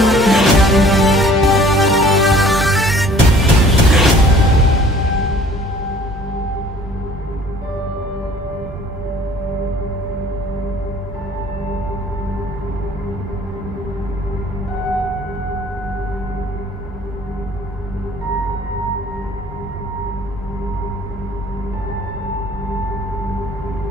Música